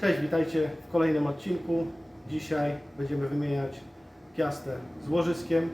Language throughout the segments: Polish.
Cześć, witajcie w kolejnym odcinku. Dzisiaj będziemy wymieniać piastę z łożyskiem.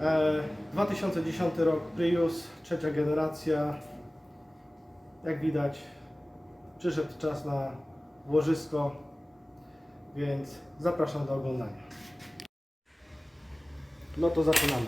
E, 2010 rok Prius, trzecia generacja. Jak widać, przyszedł czas na łożysko, więc zapraszam do oglądania. No to zaczynamy.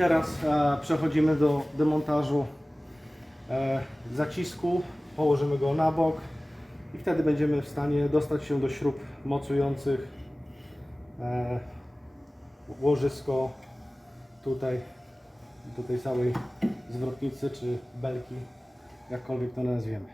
Teraz e, przechodzimy do demontażu e, zacisku. Położymy go na bok i wtedy będziemy w stanie dostać się do śrub mocujących e, łożysko tutaj do tej całej zwrotnicy czy belki, jakkolwiek to nazwiemy.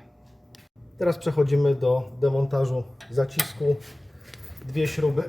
Teraz przechodzimy do demontażu zacisku. Dwie śruby,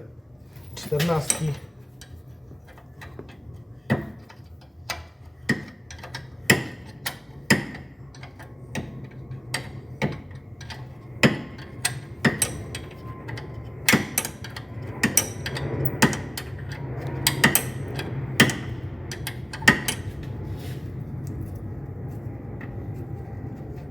czternastki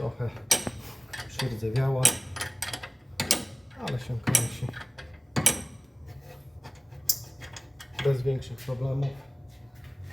trochę przyrzewiała, ale się kręci bez większych problemów.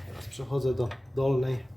Teraz przechodzę do dolnej.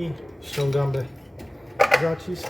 I ściągamy zacisk.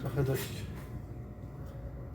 Trochę dość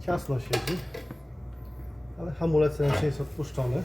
ciasno siedzi, ale hamulec ręcznie jest odpuszczony.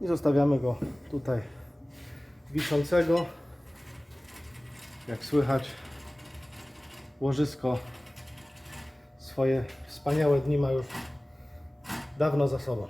I zostawiamy go tutaj wiszącego. Jak słychać, łożysko swoje wspaniałe dni ma już dawno za sobą.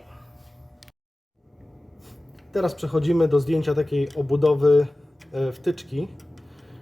Teraz przechodzimy do zdjęcia takiej obudowy e, wtyczki,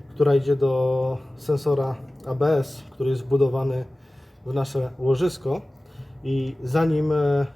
która idzie do sensora ABS, który jest wbudowany w nasze łożysko. I zanim e,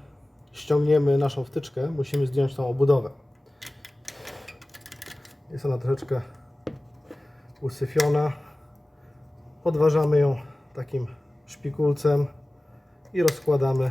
ściągniemy naszą wtyczkę, musimy zdjąć tą obudowę. Jest ona troszeczkę usyfiona. Podważamy ją takim szpikulcem i rozkładamy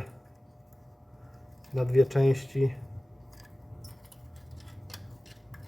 na dwie części.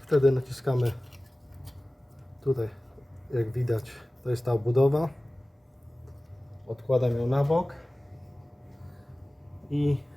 Wtedy naciskamy tutaj, jak widać, to jest ta obudowa. Odkładam ją na bok i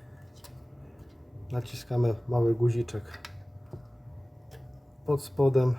naciskamy mały guziczek pod spodem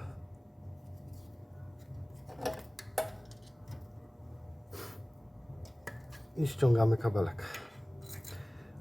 i ściągamy kabelek.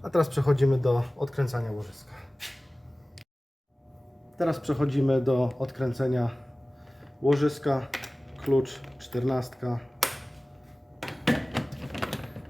A teraz przechodzimy do odkręcania łożyska. Teraz przechodzimy do odkręcenia łożyska. Klucz 14.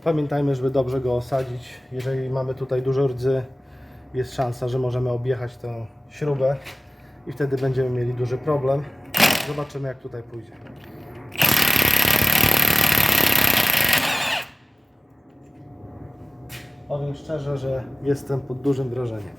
Pamiętajmy, żeby dobrze go osadzić. Jeżeli mamy tutaj dużo rdzy, jest szansa, że możemy objechać tę śrubę i wtedy będziemy mieli duży problem. Zobaczymy jak tutaj pójdzie. Powiem szczerze, że jestem pod dużym wrażeniem.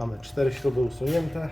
Mamy cztery śruby usunięte.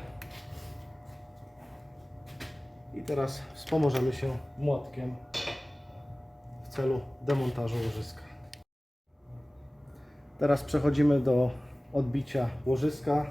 I teraz wspomożemy się młotkiem w celu demontażu łożyska. Teraz przechodzimy do odbicia łożyska.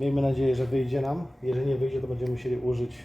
Miejmy nadzieję, że wyjdzie nam. Jeżeli nie wyjdzie, to będziemy musieli użyć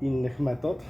innych metod.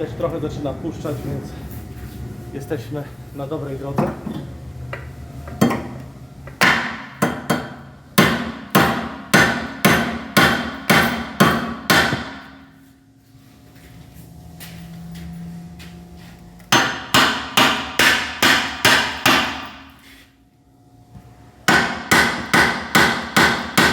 Widać trochę zaczyna puszczać, więc jesteśmy na dobrej drodze.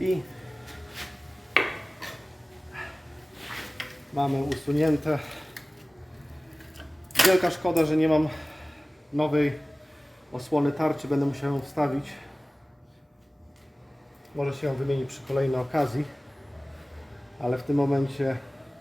I mamy usunięte. Wielka szkoda, że nie mam nowej osłony tarczy. Będę musiał ją wstawić. Może się ją wymieni przy kolejnej okazji. Ale w tym momencie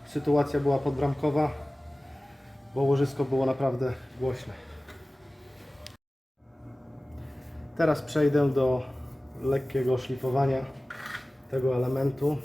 sytuacja była podbramkowa, bo łożysko było naprawdę głośne. Teraz przejdę do lekkiego szlifowania tego elementu.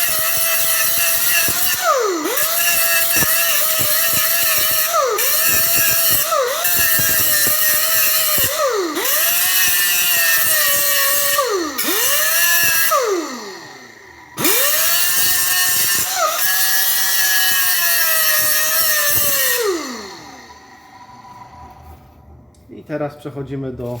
Teraz przechodzimy do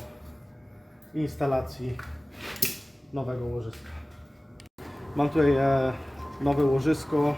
instalacji nowego łożyska. Mam tutaj e, nowe łożysko.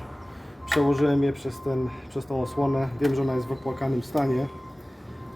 Przełożyłem je przez, ten, przez tą osłonę. Wiem, że ona jest w opłakanym stanie,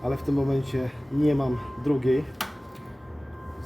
ale w tym momencie nie mam drugiej.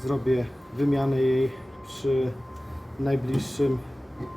Zrobię wymianę jej przy najbliższym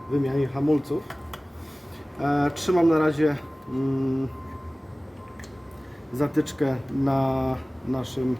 wymianie hamulców. E, trzymam na razie mm, zatyczkę na naszym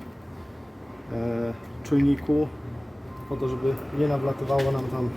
e, czujniku po to, żeby nie nawlatywało nam tam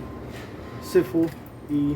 syfu i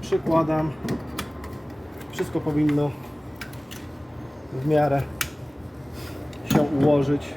przykładam wszystko powinno w miarę się ułożyć.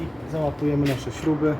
I załapujemy nasze śruby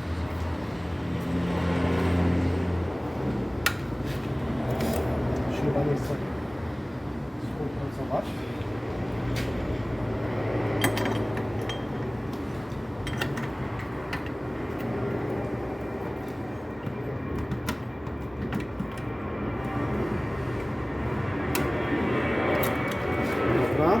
Dobra.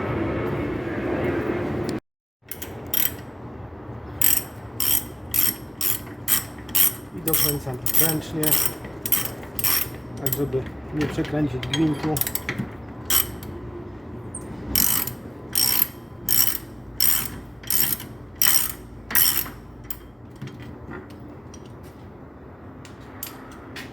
I dokręcam ręcznie, tak żeby nie przekręcić gwintu.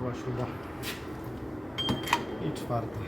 Zła śruba. I czwarta.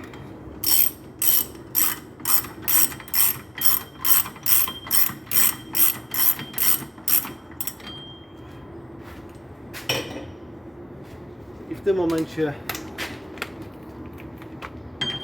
I w tym momencie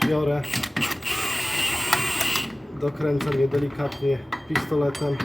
biorę dokręcam je delikatnie pistoletem.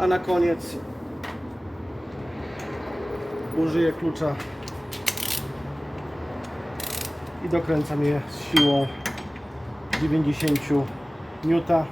A na koniec użyję klucza i dokręcam je z siłą 90 Newta.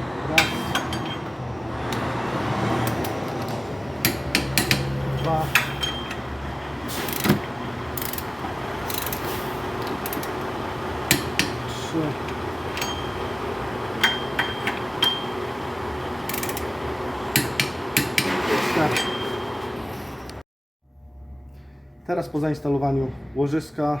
Teraz po zainstalowaniu łożyska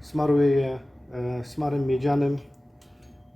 smaruję je e, smarem miedzianym.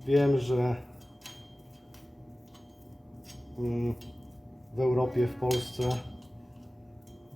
Wiem, że mm, w Europie, w Polsce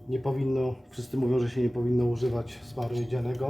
nie powinno, wszyscy mówią, że się nie powinno używać smaru miedzianego,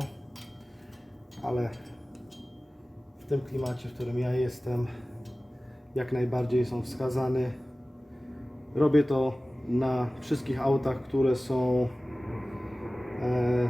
ale w tym klimacie, w którym ja jestem, jak najbardziej są wskazany. Robię to na wszystkich autach, które są e,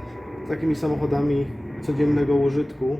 takimi samochodami codziennego użytku.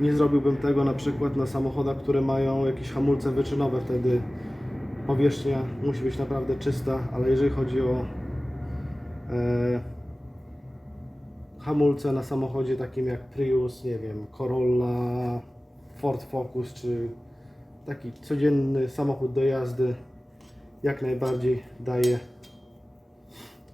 Nie zrobiłbym tego na przykład na samochodach, które mają jakieś hamulce wyczynowe, wtedy powierzchnia musi być naprawdę czysta, ale jeżeli chodzi o e, hamulce na samochodzie takim jak Prius, nie wiem, Corolla, Ford Focus czy taki codzienny samochód do jazdy jak najbardziej daje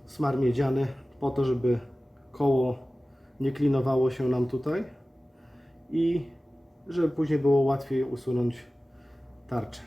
smar miedziany po to, żeby koło nie klinowało się nam tutaj i żeby później było łatwiej usunąć tarczę.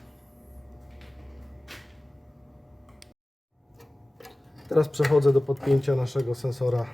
Teraz przechodzę do podpięcia naszego sensora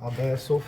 ABS-ów.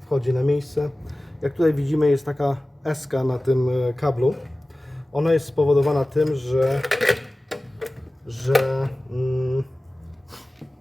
Wchodzi na miejsce. Jak tutaj widzimy jest taka S na tym e, kablu. Ona jest spowodowana tym, że, że mm,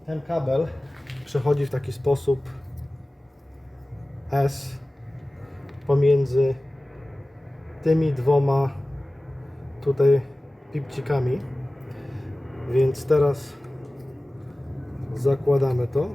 ten kabel przechodzi w taki sposób S pomiędzy tymi dwoma tutaj pipcikami. Więc teraz zakładamy to.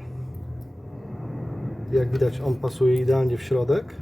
Jak widać on pasuje idealnie w środek.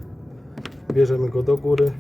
Bierzemy go do góry.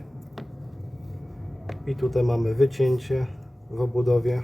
I tutaj mamy wycięcie w obudowie.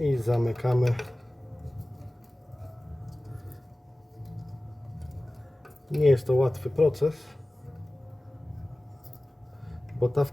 I zamykamy. Nie jest to łatwy proces bo ta,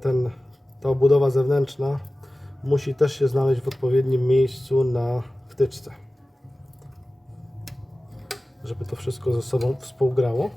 ten, ta obudowa zewnętrzna musi też się znaleźć w odpowiednim miejscu na wtyczce żeby to wszystko ze sobą współgrało.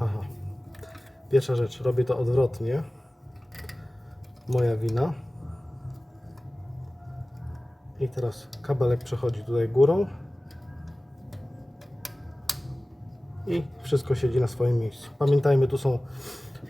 Aha. Pierwsza rzecz, robię to odwrotnie. Moja wina. I teraz kabelek przechodzi tutaj górą. I wszystko siedzi na swoim miejscu. Pamiętajmy, tu są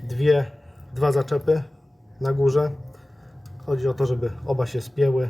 dwie, dwa zaczepy na górze. Chodzi o to, żeby oba się spięły.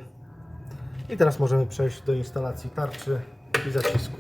I teraz możemy przejść do instalacji tarczy i zacisku.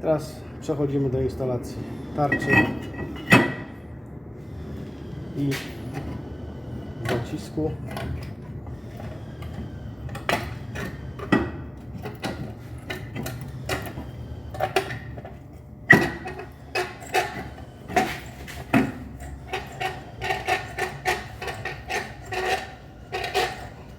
Teraz przechodzimy do instalacji tarczy. i zacisku.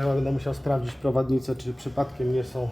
Chyba będę musiał sprawdzić prowadnice, czy przypadkiem nie są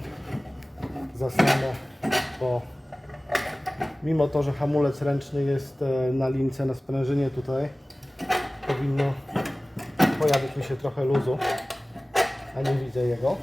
zasrane, bo mimo to, że hamulec ręczny jest e, na lince, na sprężynie tutaj, powinno pojawić mi się trochę luzu, a nie widzę jego.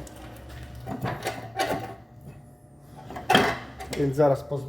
Więc zaraz po,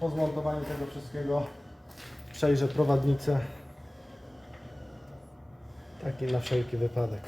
po zmontowaniu tego wszystkiego przejrzę prowadnicę. Taki na wszelki wypadek.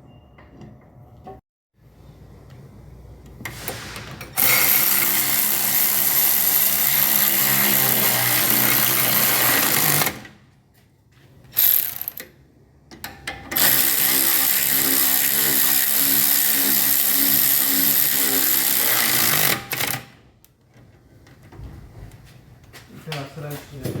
I teraz ręcznie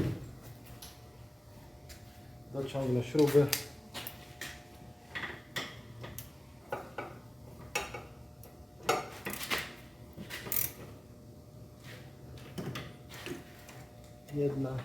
dociągnę śruby. Jedna.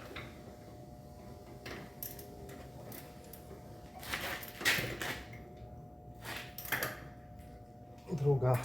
Druga.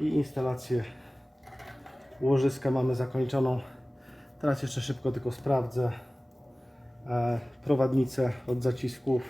I instalację łożyska mamy zakończoną. Teraz jeszcze szybko tylko sprawdzę e, prowadnice od zacisków,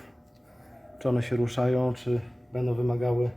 czy one się ruszają, czy będą wymagały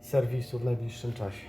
serwisu w najbliższym czasie.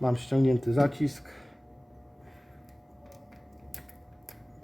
Mam ściągnięty zacisk.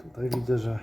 Tutaj widzę, że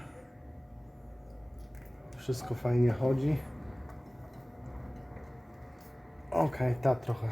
wszystko fajnie chodzi. Okej, ta trochę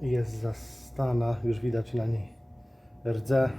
jest zastana, już widać na niej rdze.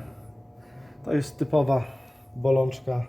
To jest typowa bolączka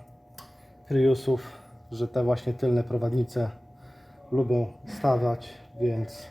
Priusów, że te właśnie tylne prowadnice lubią stawać, więc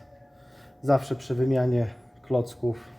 zawsze przy wymianie klocków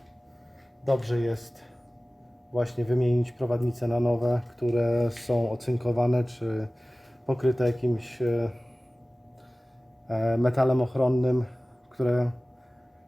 dobrze jest właśnie wymienić prowadnice na nowe, które są ocynkowane czy pokryte jakimś e, metalem ochronnym, które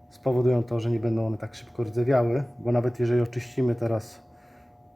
spowodują to, że nie będą one tak szybko rdzewiały, bo nawet jeżeli oczyścimy teraz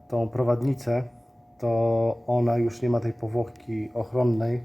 tą prowadnicę, to ona już nie ma tej powłoki ochronnej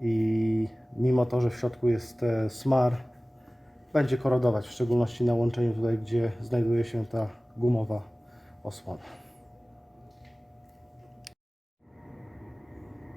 i mimo to, że w środku jest e, smar, będzie korodować, w szczególności na łączeniu tutaj, gdzie znajduje się ta gumowa osłona.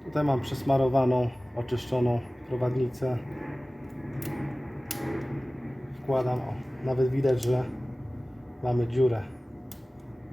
Tutaj mam przesmarowaną, oczyszczoną prowadnicę. Wkładam, o, nawet widać, że mamy dziurę.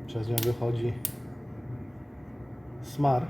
Przez nią wychodzi smar,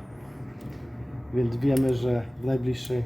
więc wiemy, że w najbliższej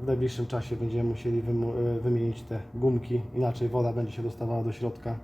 w najbliższym czasie będziemy musieli e, wymienić te gumki, inaczej woda będzie się dostawała do środka.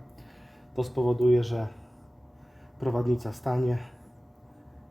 To spowoduje, że prowadnica stanie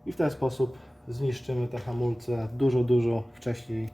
i w ten sposób zniszczymy te hamulce dużo, dużo wcześniej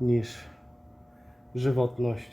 niż żywotność,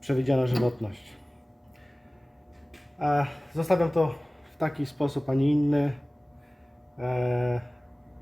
przewidziana żywotność. Zostawiam to w taki sposób, a nie inny. E,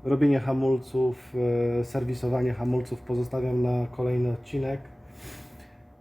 robienie hamulców, e, serwisowanie hamulców pozostawiam na kolejny odcinek.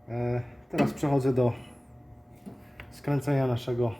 E, teraz przechodzę do skręcenia naszego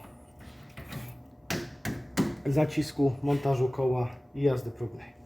zacisku, montażu koła i jazdy próbnej.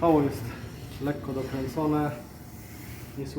Koło jest lekko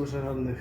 dokręcone. Nie słyszę żadnych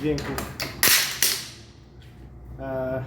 dźwięków e,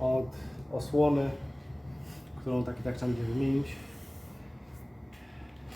od osłony, którą tak i tak trzeba będzie wymienić.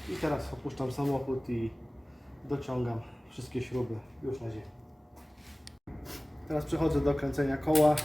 I teraz opuszczam samochód i dociągam wszystkie śruby już na ziemię. Teraz przechodzę do kręcenia koła.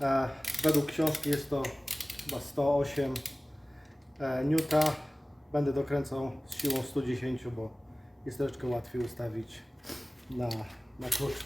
E, według książki jest to chyba 108 e. Będę dokręcał z siłą 110, bo jest troszeczkę łatwiej ustawić na, na klucz.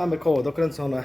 Mamy koło dokręcone.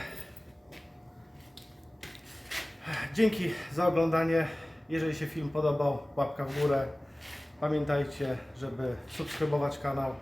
Dzięki za oglądanie. Jeżeli się film podobał, łapka w górę. Pamiętajcie, żeby subskrybować kanał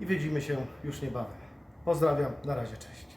i widzimy się już niebawem. Pozdrawiam, na razie, cześć.